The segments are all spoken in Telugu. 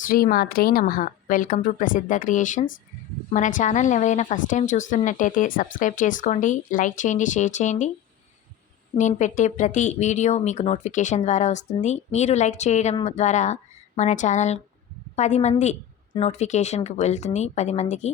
శ్రీ మాత్రే నమ. Welcome to Prasiddha creations. మన ఛానల్ని ఎవరైనా ఫస్ట్ టైం చూస్తున్నట్టయితే సబ్స్క్రైబ్ చేసుకోండి లైక్ చేయండి షేర్ చేయండి. నేను పెట్టే ప్రతి వీడియో మీకు నోటిఫికేషన్ ద్వారా వస్తుంది. మీరు లైక్ చేయడం ద్వారా మన ఛానల్ పది మంది నోటిఫికేషన్కి వెళ్తుంది పది మందికి.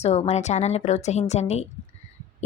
సో మన ఛానల్ని ప్రోత్సహించండి.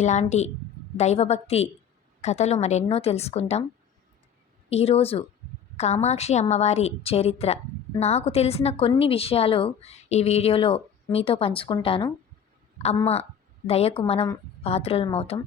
ఇలాంటి దైవభక్తి కథలు మరెన్నో తెలుసుకుంటాం. ఈరోజు కామాక్షి అమ్మవారి చరిత్ర నాకు తెలిసిన కొన్ని విషయాలు ఈ వీడియోలో మీతో పంచుకుంటాను. అమ్మ దయకు మనం పాత్రలమవుతాం.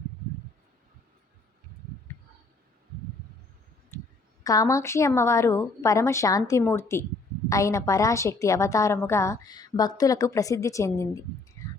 కామాక్షి అమ్మవారు పరమశాంతిమూర్తి అయిన పరాశక్తి అవతారముగా భక్తులకు ప్రసిద్ధి చెందింది.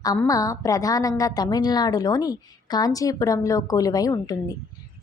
అమ్మ ప్రధానంగా తమిళనాడులోని కాంచీపురంలో కొలువై ఉంటుంది.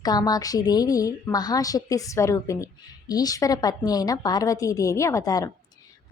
కామాక్షిదేవి మహాశక్తి స్వరూపిణి ఈశ్వర పత్ని అయిన పార్వతీదేవి అవతారం.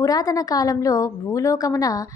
పురాతన కాలంలో భూలోకమున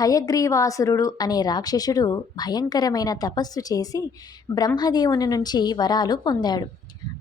హయగ్రీవాసురుడు అనే రాక్షసుడు భయంకరమైన తపస్సు చేసి బ్రహ్మదేవుని నుంచి వరాలు పొందాడు.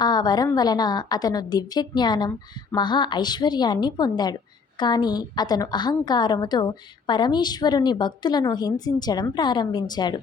ఆ వరం వలన అతను దివ్య జ్ఞానం మహా ఐశ్వర్యాన్ని పొందాడు. కానీ అతను అహంకారముతో పరమేశ్వరుని భక్తులను హింసించడం ప్రారంభించాడు.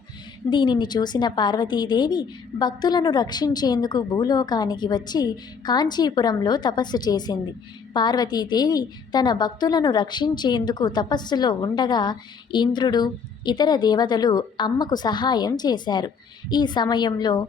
దీనిని చూసిన పార్వతీదేవి భక్తులను రక్షించేందుకు భూలోకానికి వచ్చి కాంచీపురంలో తపస్సు చేసింది. పార్వతీదేవి తన భక్తులను రక్షించేందుకు తపస్సులో ఉండగా ఇంద్రుడు ఇతర దేవతలు అమ్మకు సహాయం చేశారు. ఈ సమయంలో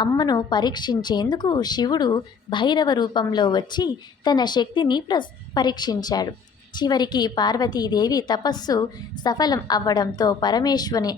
అమ్మను పరీక్షించేందుకు శివుడు భైరవ రూపంలో వచ్చి తన శక్తిని ప్ర పరీక్షించాడు. చివరికి పార్వతీదేవి తపస్సు సఫలం అవ్వడంతో పరమేశ్వరుని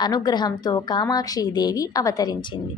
అనుగ్రహంతో కామాక్షిదేవి అవతరించింది.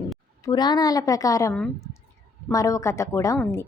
పురాణాల ప్రకారం మరో కథ కూడా ఉంది.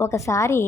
ఒకసారి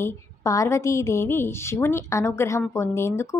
పార్వతీదేవి శివుని అనుగ్రహం పొందేందుకు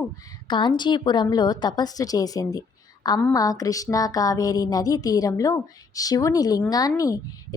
కాంచీపురంలో తపస్సు చేసింది. అమ్మ కృష్ణా కావేరి నదీ తీరంలో శివుని లింగాన్ని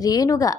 రేణుగా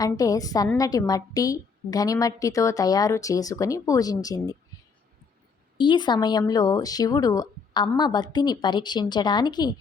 అంటే సన్నటి మట్టి ఘనిమట్టితో తయారు చేసుకొని పూజించింది. ఈ సమయంలో శివుడు అమ్మ భక్తిని పరీక్షించడానికి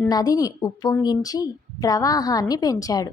నదిని ఉప్పొంగించి ప్రవాహాన్ని పెంచాడు.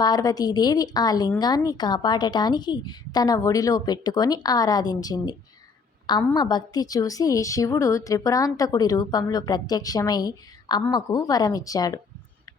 పార్వతీదేవి ఆ లింగాన్ని కాపాడటానికి తన ఒడిలో పెట్టుకొని ఆరాధించింది. అమ్మ భక్తి చూసి శివుడు త్రిపురాంతకుడి రూపంలో ప్రత్యక్షమై అమ్మకు వరమిచ్చాడు.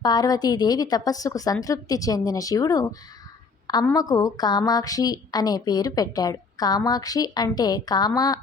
పార్వతీదేవి తపస్సుకు సంతృప్తి చెందిన శివుడు అమ్మకు కామాక్షి అనే పేరు పెట్టాడు. కామాక్షి అంటే కామా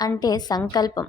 అంటే సంకల్పం.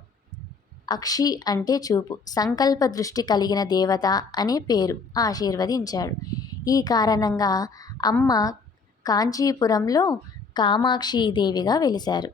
అక్షి అంటే చూపు. సంకల్ప దృష్టి కలిగిన దేవత అనే పేరు ఆశీర్వదించాడు. ఈ కారణంగా అమ్మ కాంచీపురంలో కామాక్షిదేవిగా వెలిశారు.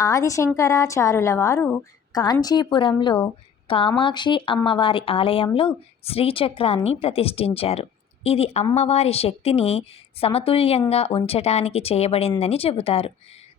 ఆదిశంకరాచారుల వారు కాంచీపురంలో కామాక్షి అమ్మవారి ఆలయంలో శ్రీచక్రాన్ని ప్రతిష్ఠించారు. ఇది అమ్మవారి శక్తిని సమతుల్యంగా ఉంచటానికి చేయబడిందని చెబుతారు.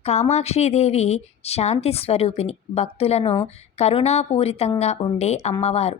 కామాక్షీదేవి శాంతి స్వరూపిణి భక్తులను కరుణాపూరితంగా ఉండే అమ్మవారు.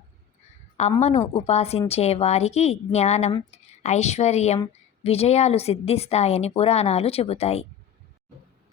అమ్మను ఉపాసించే వారికి జ్ఞానం ఐశ్వర్యం విజయాలు సిద్ధిస్తాయని పురాణాలు చెబుతాయి.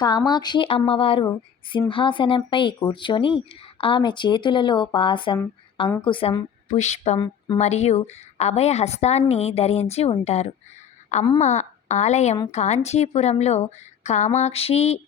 కామాక్షి అమ్మవారు సింహాసనంపై కూర్చొని ఆమె చేతులలో పాసం అంకుశం పుష్పం మరియు అభయహస్తాన్ని ధరించి ఉంటారు. అమ్మ ఆలయం కాంచీపురంలో కామాక్షి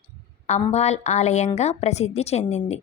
అంబాల్ ఆలయంగా ప్రసిద్ధి చెందింది.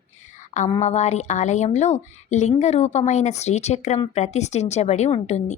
అమ్మవారి ఆలయంలో లింగ రూపమైన శ్రీచక్రం ప్రతిష్ఠించబడి ఉంటుంది.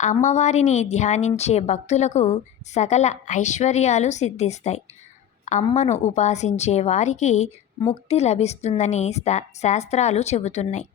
అమ్మవారిని ధ్యానించే భక్తులకు సకల ఐశ్వర్యాలు సిద్ధిస్తాయి. అమ్మను ఉపాసించే వారికి ముక్తి లభిస్తుందని శాస్త్రాలు చెబుతున్నాయి.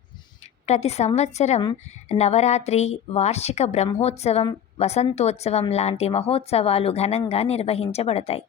ప్రతి సంవత్సరం నవరాత్రి వార్షిక బ్రహ్మోత్సవం వసంతోత్సవం లాంటి మహోత్సవాలు ఘనంగా నిర్వహించబడతాయి.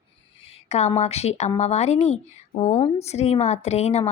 కామాక్షి అమ్మవారిని ఓం శ్రీమాత్రే నమ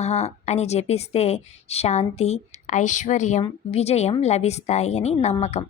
అని జపిస్తే శాంతి ఐశ్వర్యం విజయం లభిస్తాయి అని నమ్మకం.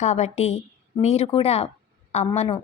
కాబట్టి మీరు కూడా అమ్మను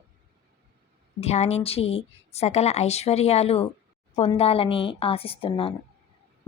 ధ్యానించి సకల ఐశ్వర్యాలు పొందాలని ఆశిస్తున్నాను.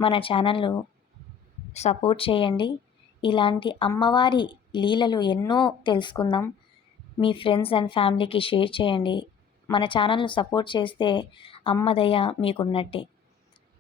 మన ఛానల్ను సపోర్ట్ చేయండి. ఇలాంటి అమ్మవారి లీలలు ఎన్నో తెలుసుకుందాం. మీ ఫ్రెండ్స్ అండ్ ఫ్యామిలీకి షేర్ చేయండి. మన ఛానల్ను సపోర్ట్ చేస్తే అమ్మదయ మీకున్నట్టే.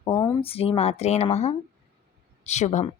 ఓం శ్రీ మాత్రే నమ. శుభం.